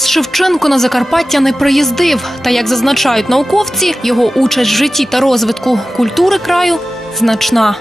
Тарас Шевченко на Закарпаття не приїздив. Та як зазначають науковці, його участь в житті та розвитку культури краю значна.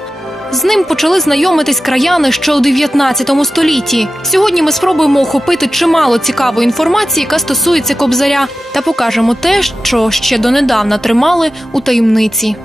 З ним почали знайомитись краяни ще у 19 столітті. Сьогодні ми спробуємо охопити чимало цікавої інформації, яка стосується кобзаря, та покажемо те, що ще донедавна тримали у таємниці.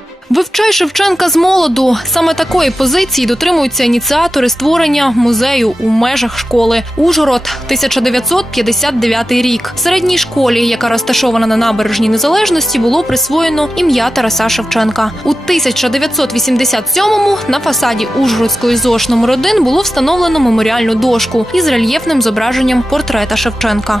Вивчай Шевченка з молоду. Саме такої позиції дотримуються ініціатори створення музею у межах школи. Ужгород, 1959 рік. В середній школі, яка розташована на набережній незалежності, було присвоєно ім'я Тараса Шевченка. У 1987-му на фасаді Ужгородської ЗОШ номер 1 було встановлено меморіальну дошку із рельєфним зображенням портрета Шевченка.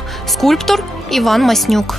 Скульптор Іван Маснюк.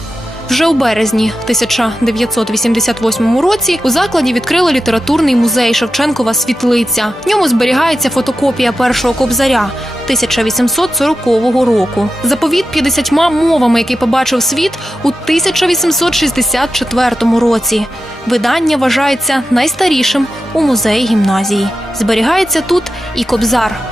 Вже у березні 1988 році у закладі відкрили літературний музей Шевченкова світлиця. В ньому зберігається фотокопія першого кобзаря 1840 року. Заповіт 50 мовами, який побачив світ у 1864 році. Видання вважається найстарішим у музеї гімназії. Зберігається тут і кобзар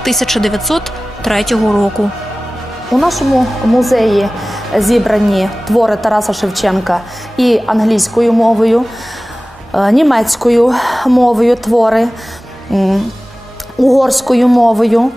1903 року. У нашому музеї зібрані твори Тараса Шевченка і англійською мовою, е, німецькою мовою твори, угорською мовою.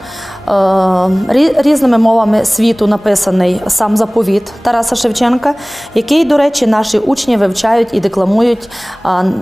е, Різними мовами світу написаний сам заповіт Тараса Шевченка, який, до речі, наші учні вивчають і декламують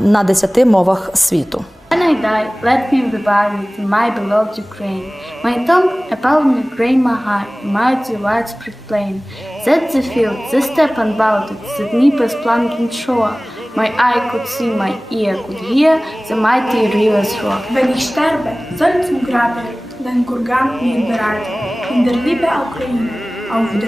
на 10 мовах світу. When I die, let me be buried in my beloved Ukraine. My tomb me grain my heart, mighty widespread plain. That the field, the steppe unbounded, the Dnieper's plunging shore. My eye could see, my ear could hear the mighty river's roar. Wenn ich sterbe, soll zum Grabe den Kurgan mir bereiten, in der Liebe Ukraine, auf der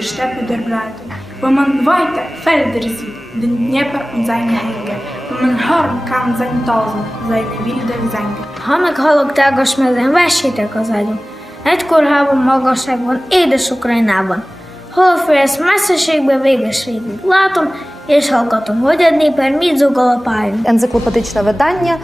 Steppe der Breite, wo man weite Felder sieht, den Dnieper und seine Hänge, wo man hören kann sein Tausend, seine wilde Gesänge. Ha meghalok tágas mezen, vessétek az agyam. Egy korhában magasságban, édes Ukrajnában. Hol félsz messzeségbe véges végig látom, és hallgatom, hogy egy néper mit zugol a pályán. енциклопедичне видання,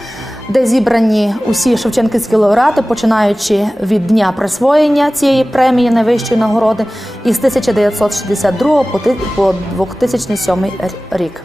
де зібрані усі шевченківські лауреати, починаючи від дня присвоєння цієї премії найвищої нагороди із 1962 по ти- по 2007 рік.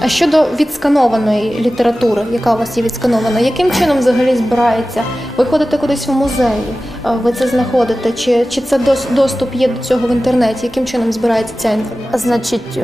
А щодо відсканованої літератури, яка у вас є відсканована, яким чином взагалі збирається? Ви ходите кудись в музеї, ви це знаходите? Чи, чи це дос- доступ є до цього в інтернеті? Яким чином збирається ця інформація? Значить,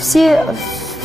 всі,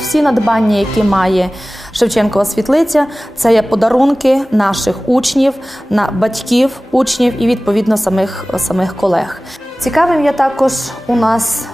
всі надбання, які має Шевченкова світлиця, це є подарунки наших учнів, на батьків учнів і відповідно самих, самих колег. Цікавим є також у нас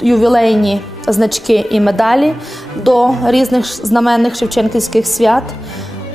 ювілейні значки і медалі до різних знаменних шевченківських свят,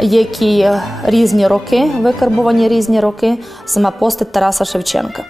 які різні роки, викарбувані різні роки, сама постать Тараса Шевченка.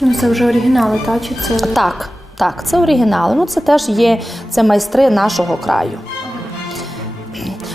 Ну це вже оригінали, та чи це Так, так, це оригінали. Ну, це теж є це майстри нашого краю.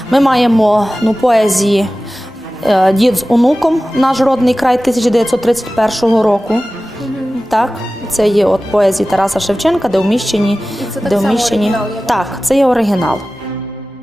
Ми маємо ну, поезії е, Дід з онуком, наш родний край 1931 року. Так, це є от поезії Тараса Шевченка, де вміщені. Це так де само вміщені. оригінал, Так, це є оригінал.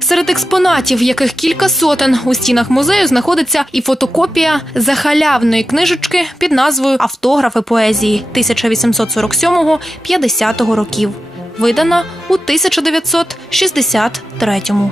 Серед експонатів, яких кілька сотень у стінах музею, знаходиться і фотокопія захалявної книжечки під назвою Автографи поезії 1847-50 років, видана у 1963-му.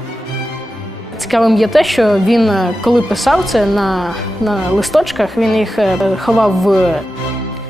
Цікавим є те, що він, е, коли писав це на, на листочках, він їх е, ховав в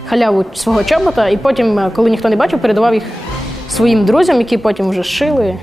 халяву свого чобота, і потім, е, коли ніхто не бачив, передавав їх своїм друзям, які потім вже шили.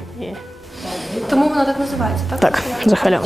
Тому вона так називається? Так, Так, за халяву.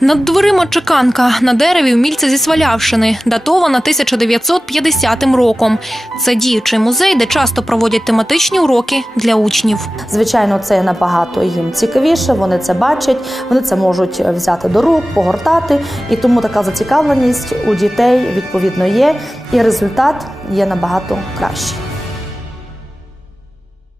Над дверима чеканка на дереві вмільця зі Свалявщини, датована 1950 роком. Це діючий музей, де часто проводять тематичні уроки для учнів. Звичайно, це набагато їм цікавіше. Вони це бачать, вони це можуть взяти до рук, погортати, і тому така зацікавленість у дітей відповідно є, і результат є набагато кращий.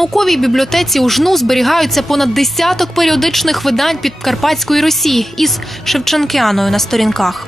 Науковій бібліотеці УЖНУ зберігаються понад десяток періодичних видань Підкарпатської Росії із Шевченкіаною на сторінках.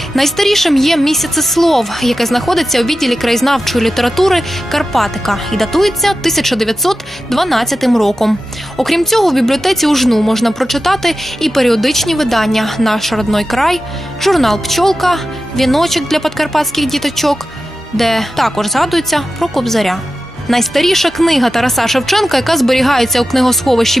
Найстарішим є місяцеслов, яке знаходиться у відділі краєзнавчої літератури Карпатика і датується 1912 роком. Окрім цього, в бібліотеці УЖНУ можна прочитати і періодичні видання Наш родной край, журнал Пчолка, віночок для подкарпатських діточок, де також згадується про Кобзаря. Найстаріша книга Тараса Шевченка, яка зберігається у книгосховищі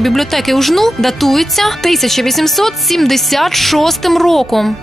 бібліотеки УЖНУ, датується 1876 роком.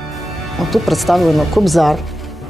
А Тут представлено Кобзар,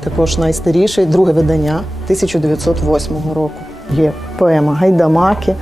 також найстаріший, друге видання 1908 року. Є поема Гайдамаки,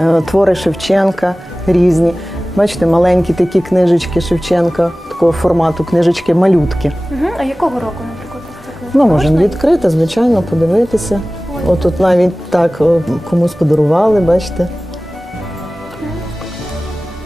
е, твори Шевченка різні. Бачите, маленькі такі книжечки Шевченка, такого формату книжечки малютки. Угу. А якого року, наприклад, ця книга? Ну, можемо відкрити, звичайно, подивитися. От тут навіть так о, комусь подарували, бачите.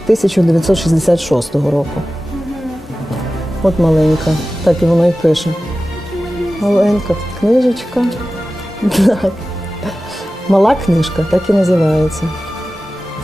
1966 року. От маленька, так і воно і пише. Маленька книжечка. Так. Мала книжка, так і називається.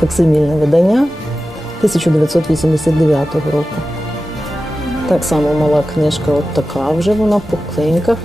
Факсимільне видання 1989 року. Так само мала книжка, от така вже вона по клинках.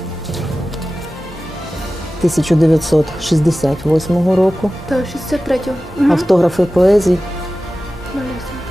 1968 року. Та 63-го. Автографи поезій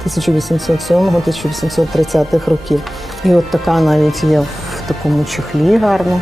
1807-1830 років. І от така навіть є в такому чехлі гарно,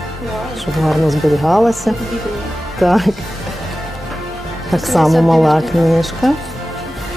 щоб гарно зберігалася. Так. Так само мала книжка.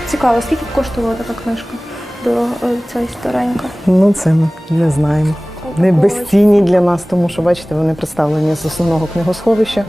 Цікаво, скільки б коштувала така книжка? Дорога е, ця старенька. Ну, це ми не знаємо. Не безцінні для нас, тому що, бачите, вони представлені з основного книгосховища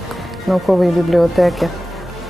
наукової бібліотеки.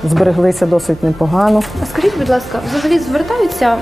Збереглися досить непогано. А скажіть, будь ласка, взагалі звертаються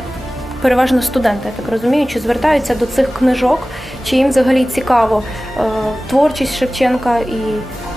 переважно студенти, я так розумію, чи звертаються до цих книжок, чи їм взагалі цікаво е, творчість Шевченка і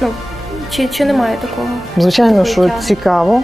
ну чи, чи немає такого? Звичайно, що цікаво.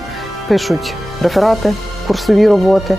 Пишуть реферати, курсові роботи.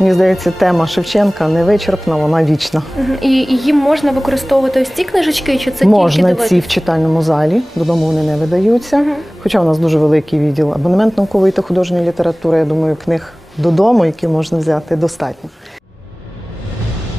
Мені здається, тема Шевченка не вичерпна, вона вічна. І, їм можна використовувати ось ці книжечки, чи це Можна тільки ці в читальному залі, додому вони не видаються. Хоча у нас дуже великий відділ абонемент наукової та художньої літератури. Я думаю, книг додому, які можна взяти, достатньо.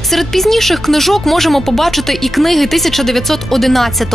Серед пізніших книжок можемо побачити і книги 1911,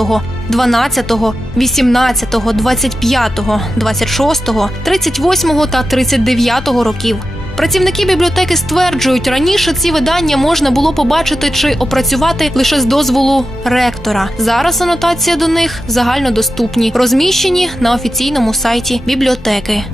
12, 18, 25, 26, 38 та 39 років. Працівники бібліотеки стверджують, раніше ці видання можна було побачити чи опрацювати лише з дозволу ректора. Зараз анотація до них загальнодоступні, розміщені на офіційному сайті бібліотеки.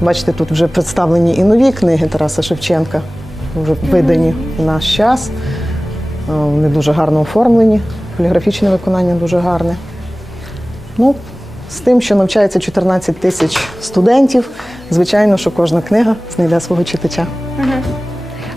Бачите, тут вже представлені і нові книги Тараса Шевченка, вже видані в наш час. Е, Вони дуже гарно оформлені, поліграфічне виконання дуже гарне. Ну, з тим, що навчається 14 тисяч студентів, звичайно, що кожна книга знайде свого читача.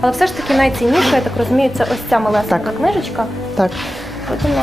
Але все ж таки найцінніше, я так розумію, це ось ця малесенька Так. книжечка. Так,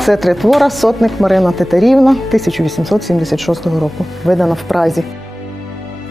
це три твора Сотник Марина Титарівна 1876 року, видана в Празі.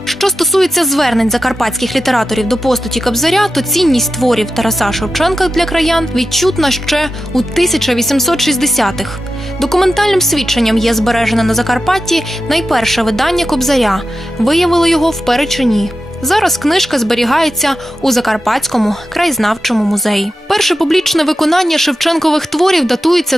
Що стосується звернень закарпатських літераторів до постаті Кобзаря, то цінність творів Тараса Шевченка для краян відчутна ще у 1860-х. Документальним свідченням є збережене на Закарпатті найперше видання Кобзаря. Виявили його в Перечині. Зараз книжка зберігається у Закарпатському краєзнавчому музеї. Перше публічне виконання Шевченкових творів датується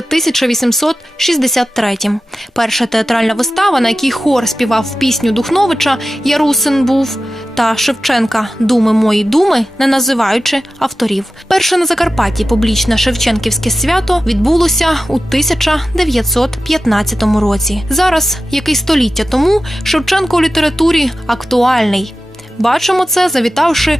1863-м. Перша театральна вистава, на якій хор співав пісню Духновича Ярусин був та Шевченка Думи мої думи, не називаючи авторів. Перше на Закарпатті публічне Шевченківське свято відбулося у 1915 році. Зараз, як і століття тому, Шевченко у літературі актуальний. Бачимо це, завітавши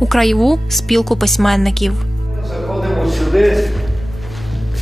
у краєву спілку письменників. Заходимо сюди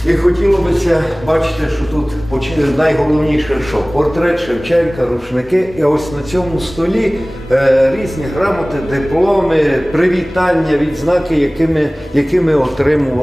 і хотілося б бачити, що тут найголовніше, що портрет Шевченка, рушники. І ось на цьому столі е, різні грамоти, дипломи, привітання, відзнаки, якими, якими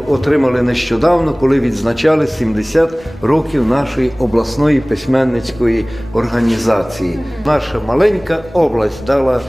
отримали, нещодавно, коли відзначали 70 років нашої обласної письменницької організації. Наша маленька область дала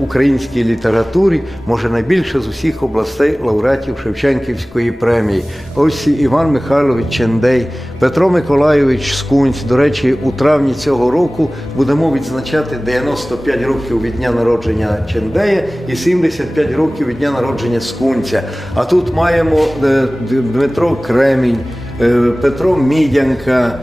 українській літературі, може найбільше з усіх областей лауреатів Шевченківської премії. Ось Іван Михайлович Чендей, Петро Миколайович Скунць. До речі, у травні цього року будемо відзначати 95 років від дня народження Чендея і 75 років від дня народження Скунця. А тут маємо е, Дмитро Кремінь, е, Петро Мідянка,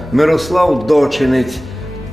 Мирослав Дочинець.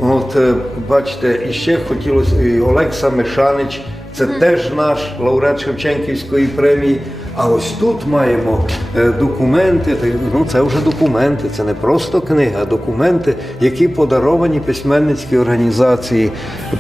От е, бачите, і ще хотілося і Олекса Мешанич, це теж наш лауреат Шевченківської премії. А ось тут маємо е, документи. Ну це вже документи, це не просто книга, а документи, які подаровані письменницькій організації.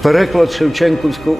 Переклад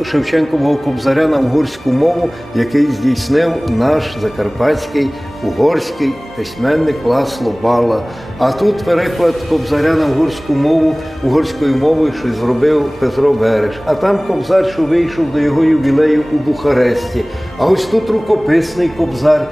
Шевченкового кобзаря на угорську мову, який здійснив наш закарпатський угорський письменник Ласло Бала. А тут переклад кобзаря на угорську мову, угорською мовою, що зробив Петро Береш. А там кобзар, що вийшов до його ювілею у Бухаресті. А ось тут рукописний кобзар,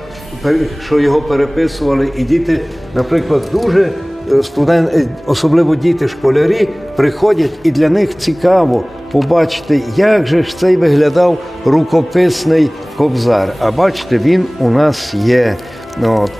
що його переписували. І діти, наприклад, дуже е, студент, е, особливо діти, школярі, приходять, і для них цікаво побачити, як же ж цей виглядав рукописний кобзар. А бачите, він у нас є. Ну, от.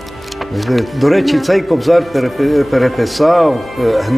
До речі, цей кобзар переписав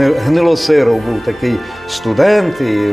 е, Гнилосиров був такий студент, і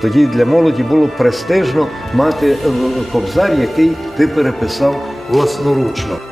тоді для молоді було престижно мати е, кобзар, який ти переписав власноручно.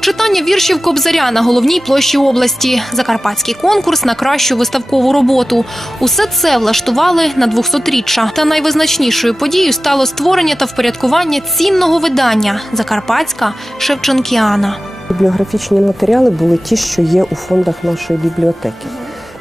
Читання віршів Кобзаря на головній площі області, закарпатський конкурс на кращу виставкову роботу. Усе це влаштували на 200-річчя. Та найвизначнішою подією стало створення та впорядкування цінного видання Закарпатська Шевченкіана. Бібліографічні матеріали були ті, що є у фондах нашої бібліотеки,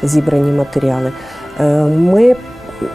зібрані матеріали. Е, Ми,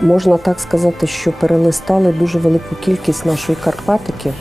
можна так сказати, що перелистали дуже велику кількість нашої Карпатики.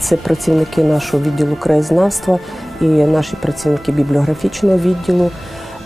Це працівники нашого відділу краєзнавства і наші працівники бібліографічного відділу.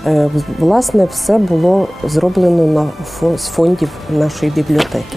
Е, Власне, все було зроблено на з фондів нашої бібліотеки.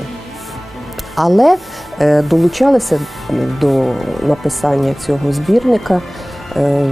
Але е, долучалися до написання цього збірника е,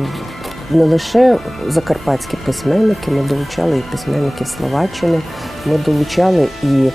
не лише закарпатські письменники, ми долучали і письменники Словаччини, ми долучали і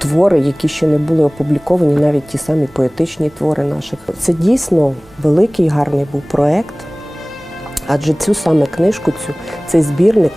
твори, які ще не були опубліковані, навіть ті самі поетичні твори наших. Це дійсно великий гарний був проект. Адже цю саме книжку, цю, цей збірник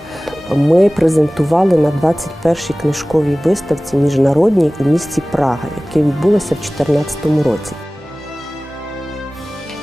ми презентували на 21-й книжковій виставці міжнародній у місті Прага, яка відбулася в 2014 році.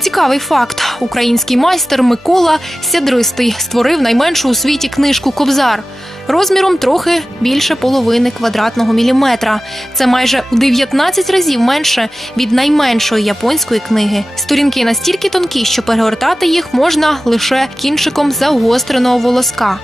Цікавий факт: український майстер Микола Сядристий створив найменшу у світі книжку Кобзар розміром трохи більше половини квадратного міліметра. Це майже у 19 разів менше від найменшої японської книги. Сторінки настільки тонкі, що перегортати їх можна лише кінчиком загостреного волоска.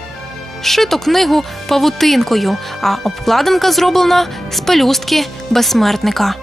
Шито книгу павутинкою, а обкладинка зроблена з пелюстки безсмертника.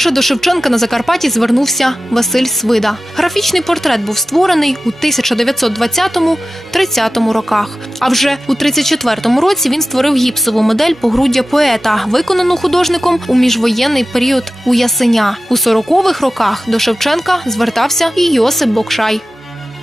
Перше до Шевченка на Закарпатті звернувся Василь Свида. Графічний портрет був створений у 1920-30 роках. А вже у 34-му році він створив гіпсову модель погруддя поета, виконану художником у міжвоєнний період у Ясеня. У 40-х роках до Шевченка звертався і Йосип Бокшай.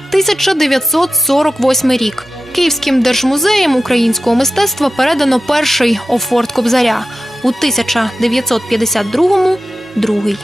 1948 рік. Київським держмузеєм українського мистецтва передано перший офорт Кобзаря у 1952-му – другий.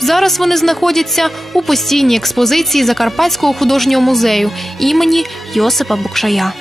Зараз вони знаходяться у постійній експозиції Закарпатського художнього музею імені Йосипа Букшая.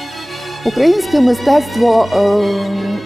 Українське мистецтво, е,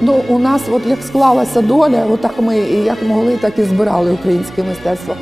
ну у нас, от як склалася доля, от так ми як могли, так і збирали українське мистецтво.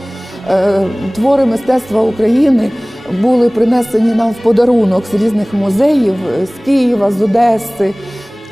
Е, Твори мистецтва України були принесені нам в подарунок з різних музеїв, е, з Києва, з Одеси.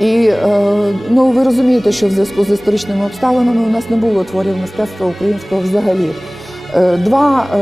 І е, ну, ви розумієте, що в зв'язку з історичними обставинами у нас не було творів мистецтва українського взагалі. Е, Два, е,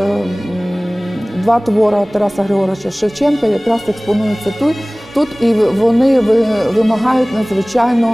два твора Тараса Григоровича Шевченка якраз експонуються тут. Тут і вони ви- вимагають надзвичайно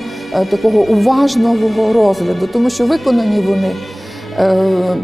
такого уважного розгляду, тому що виконані вони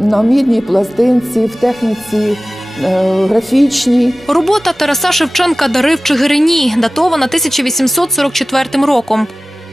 на мідній пластинці, в техніці е, графічній. Робота Тараса Шевченка Дари в Чигирині, датована 1844 роком.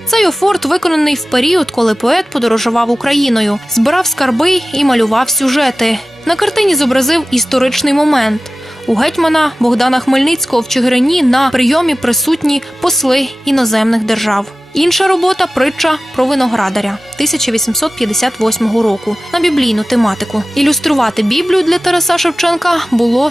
Цей офорт виконаний в період, коли поет подорожував Україною, збирав скарби і малював сюжети. На картині зобразив історичний момент. У гетьмана Богдана Хмельницького в Чигирині на прийомі присутні посли іноземних держав. Інша робота притча про виноградаря 1858 року на біблійну тематику. Ілюструвати Біблію для Тараса Шевченка було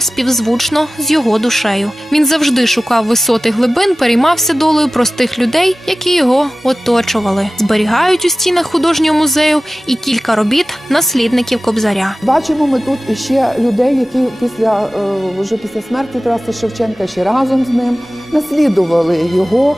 співзвучно з його душею. Він завжди шукав висоти глибин, переймався долею простих людей, які його оточували. Зберігають у стінах художнього музею і кілька робіт наслідників Кобзаря. Бачимо ми тут іще людей, які після е, вже після смерті Тараса Шевченка ще разом з ним наслідували його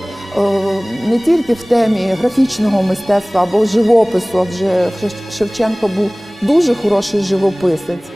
не тільки в темі графічного мистецтва або живопису, адже Шевченко був дуже хороший живописець,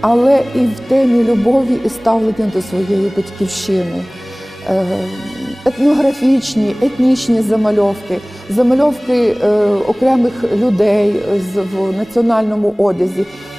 але і в темі любові і ставлення до своєї батьківщини. Е, Етнографічні, етнічні замальовки, замальовки е, окремих людей в національному одязі, –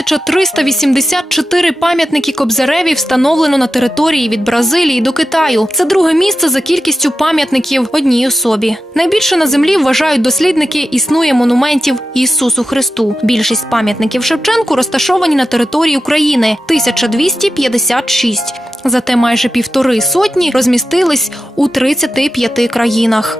1384 пам'ятники Кобзареві встановлено на території від Бразилії до Китаю. Це друге місце за кількістю пам'ятників одній особі. Найбільше на землі вважають дослідники існує монументів Ісусу Христу. Більшість пам'ятників Шевченку розташовані на території України 1256. Зате майже півтори сотні розмістились у 35 країнах.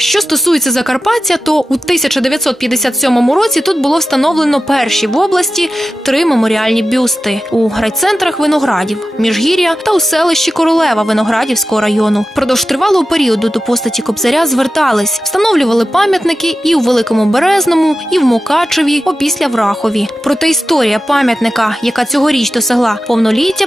Що стосується Закарпаття, то у 1957 році тут було встановлено перші в області три меморіальні бюсти у райцентрах виноградів, міжгір'я та у селищі Королева Виноградівського району. Продовж тривалого періоду до постаті Кобзаря звертались, встановлювали пам'ятники і у Великому Березному, і в Мукачеві, опісля в Рахові. Проте історія пам'ятника, яка цьогоріч досягла повноліття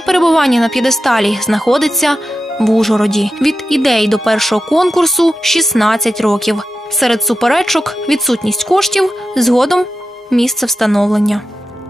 перебування на п'єдесталі, знаходиться в Ужгороді. Від ідеї до першого конкурсу 16 років. Серед суперечок відсутність коштів, згодом місце встановлення.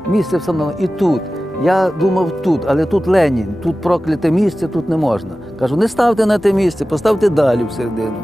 Місце встановлено і тут. Я думав тут, але тут Ленін, тут прокляте місце, тут не можна. Кажу, не ставте на те місце, поставте далі всередину.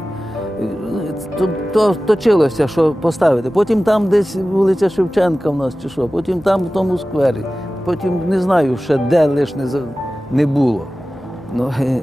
То, то точилося, що поставити. Потім там десь вулиця Шевченка в нас чи що, потім там в тому сквері, потім не знаю ще де лиш не, не було. Ну, е,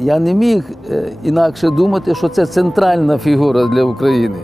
я не міг е, інакше думати, що це центральна фігура для України.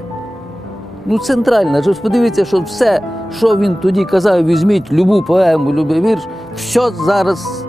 Ну, центральна. Ж подивіться, що все, що він тоді казав, візьміть любу поему, любий вірш, все зараз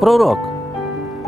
пророк.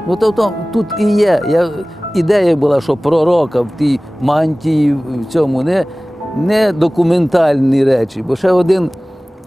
Ну, то, то, тут і є. Я, ідея була, що пророка в тій мантії, в цьому не, не документальні речі. Бо ще один,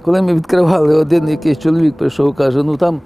коли ми відкривали, один якийсь чоловік прийшов, каже, ну там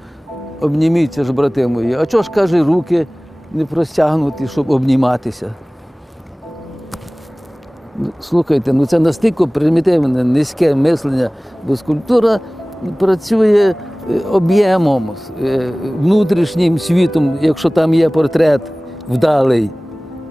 обніміться ж, брати мої. А чого ж каже, руки не простягнуті, щоб обніматися? Слухайте, ну це настільки примітивне, низьке мислення, бо скульптура працює е, об'ємом, е, внутрішнім світом, якщо там є портрет вдалий.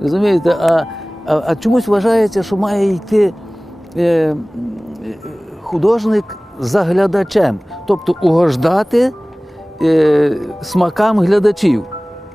Розумієте? А, а, а чомусь вважається, що має йти е, е, художник за глядачем, тобто угождати е, смакам глядачів.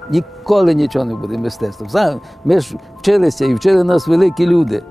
Ніколи нічого не буде мистецтвом. Ми ж вчилися і вчили нас великі люди.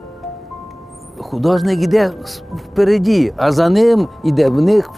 Художник йде впереді, а за ним йде в них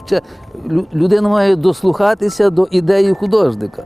людина має дослухатися до ідеї художника.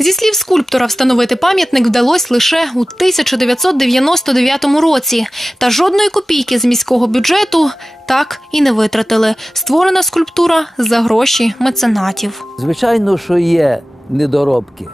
Зі слів скульптора, встановити пам'ятник вдалося лише у 1999 році. Та жодної копійки з міського бюджету так і не витратили. Створена скульптура за гроші меценатів. Звичайно, що є недоробки.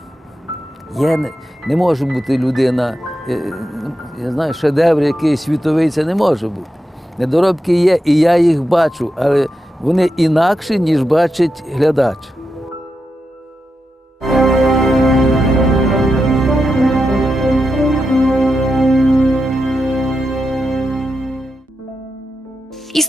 Є, не, може бути людина, е, я знаю, шедевр якийсь світовий, це не може бути. Недоробки є, і я їх бачу, але вони інакші, ніж бачить глядач.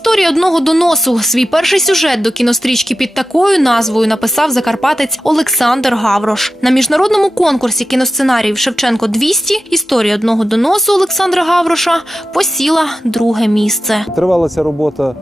Історія одного доносу. Свій перший сюжет до кінострічки під такою назвою написав закарпатець Олександр Гаврош. На міжнародному конкурсі кіносценаріїв Шевченко 200 історія одного доносу Олександра Гавроша посіла друге місце. Тривала ця робота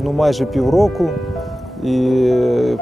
ну, майже півроку, і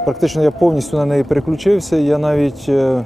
практично я повністю на неї переключився. Я навіть е, е,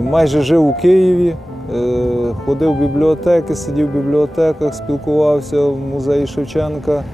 майже жив у Києві, Е, Ходив в бібліотеки, сидів в бібліотеках, спілкувався в музеї Шевченка.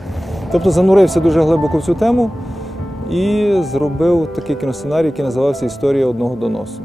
Тобто занурився дуже глибоко в цю тему і зробив такий кіносценарій, який називався Історія одного доносу.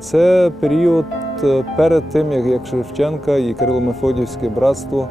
Це період е, перед тим, як, Шевченка і Кирило-Мефодіївське братство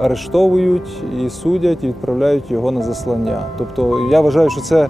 арештовують і судять, і відправляють його на заслання. Тобто я вважаю, що це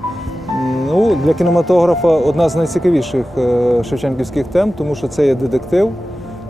ну, для кінематографа одна з найцікавіших е, шевченківських тем, тому що це є детектив,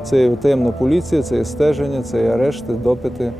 це є таємна поліція, це є стеження, це є арешти, допити,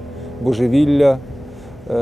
божевілля. Е,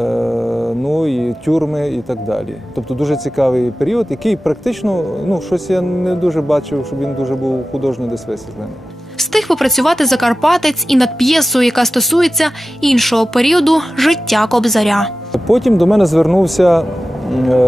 Ну і тюрми і так далі. Тобто дуже цікавий період, який практично ну щось я не дуже бачив, щоб він дуже був художньо десь висвітлений. Встиг попрацювати Закарпатець і над п'єсою, яка стосується іншого періоду життя Кобзаря. Потім до мене звернувся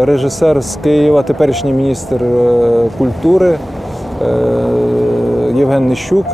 режисер з Києва, теперішній міністр е, культури е, Євген Нищук.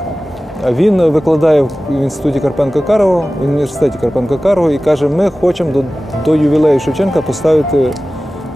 Він викладає в інституті Карпенка Карого, в університеті Карпенка Карого і каже: ми хочемо до, до ювілею Шевченка поставити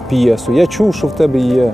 п'єсу. Я чув, що в тебе є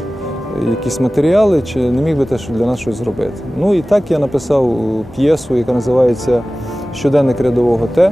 якісь матеріали, чи не міг би що для нас щось зробити. Ну і так я написав п'єсу, яка називається Щоденник рядового Т.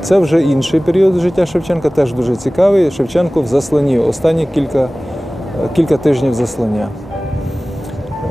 Це вже інший період життя Шевченка, теж дуже цікавий. Шевченко в засланні, останні кілька, кілька тижнів заслання.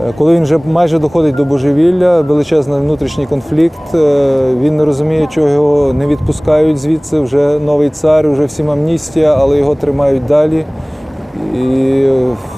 Е, Коли він вже майже доходить до божевілля, величезний внутрішній конфлікт, е, він не розуміє, чого його не відпускають звідси. Вже новий цар, вже всім амністія, але його тримають далі. І,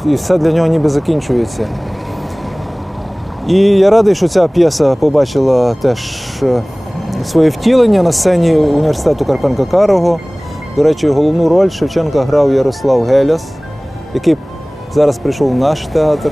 і все для нього ніби закінчується. І я радий, що ця п'єса побачила теж е, своє втілення на сцені університету Карпенка Карого. До речі, головну роль Шевченка грав Ярослав Геляс, який зараз прийшов в наш театр.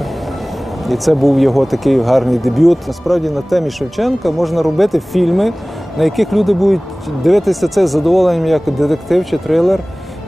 І це був його такий гарний дебют. Насправді на темі Шевченка можна робити фільми, на яких люди будуть дивитися це з задоволенням як детектив чи трилер.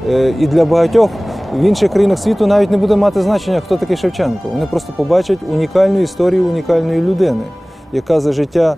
Е, І для багатьох в інших країнах світу навіть не буде мати значення, хто такий Шевченко. Вони просто побачать унікальну історію унікальної людини, яка за життя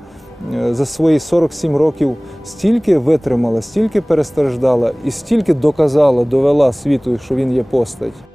е, за свої 47 років стільки витримала, стільки перестраждала і стільки доказала, довела світу, що він є постать.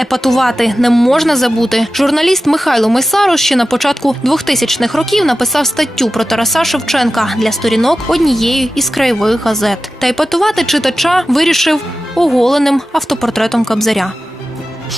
Епатувати не можна забути. Журналіст Михайло Мисаро ще на початку 2000-х років написав статтю про Тараса Шевченка для сторінок однієї із краєвих газет. Та епатувати читача вирішив оголеним автопортретом Кобзаря.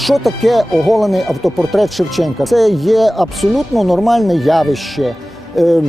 Що таке оголений автопортрет Шевченка? Це є абсолютно нормальне явище. Е,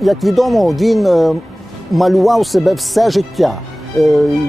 Як відомо, він е, малював себе все життя. Е,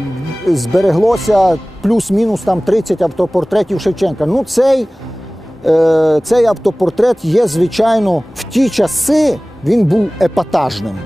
Збереглося плюс-мінус там 30 автопортретів Шевченка. Ну, цей, е, цей автопортрет є, звичайно, в ті часи він був епатажним.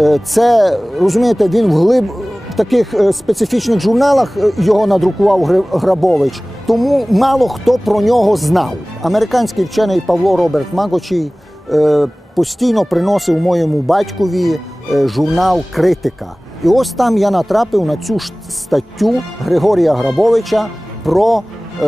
Е, Це, розумієте, він в глиб в таких специфічних журналах його надрукував Грабович, тому мало хто про нього знав. Американський вчений Павло Роберт Магочій е, постійно приносив моєму батькові журнал Критика. І ось там я натрапив на цю статтю Григорія Грабовича про е,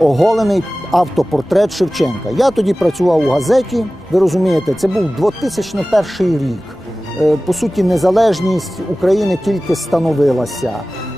оголений автопортрет Шевченка. Я тоді працював у газеті. Ви розумієте, це був 2001 рік. Е, По суті, незалежність України тільки становилася.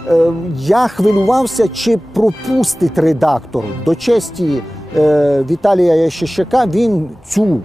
Е, Я хвилювався, чи пропустить редактор до честі е, Віталія Ящищака. Він цю,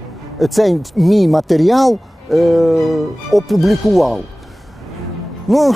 цей мій матеріал е, опублікував. Ну,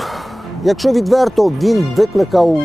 якщо відверто, він викликав,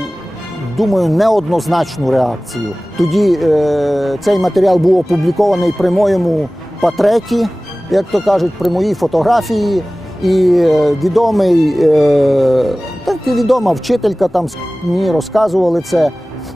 думаю, неоднозначну реакцію. Тоді е, цей матеріал був опублікований при моєму патреті, як то кажуть, при моїй фотографії. І е, відомий, е, так і відома вчителька там мені розказували це е,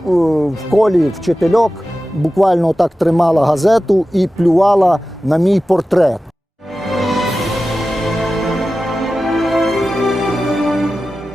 в колі вчительок, буквально так тримала газету і плювала на мій портрет.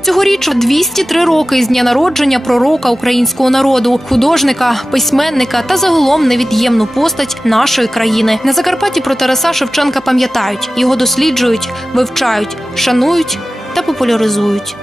Цьогоріч 203 роки з дня народження пророка українського народу, художника, письменника та загалом невід'ємну постать нашої країни. На Закарпатті про Тараса Шевченка пам'ятають, його досліджують, вивчають, шанують та популяризують.